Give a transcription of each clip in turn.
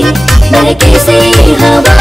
बरके से हवा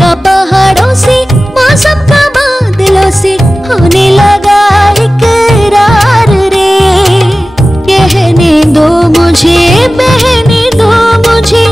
का पहाड़ों से, मौसम का बादलों से होने लगा इकरार रे। कहने दो मुझे, बहने दो मुझे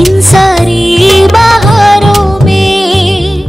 इन सारी बहारों में।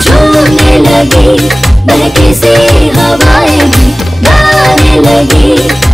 झूमने लगी बहकी सी हवाएँ भी गाने लगी।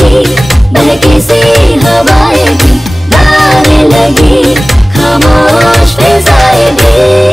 लगी बहकी सी हवाएँ भी गाने लगी खामोश फिजाएँ भी।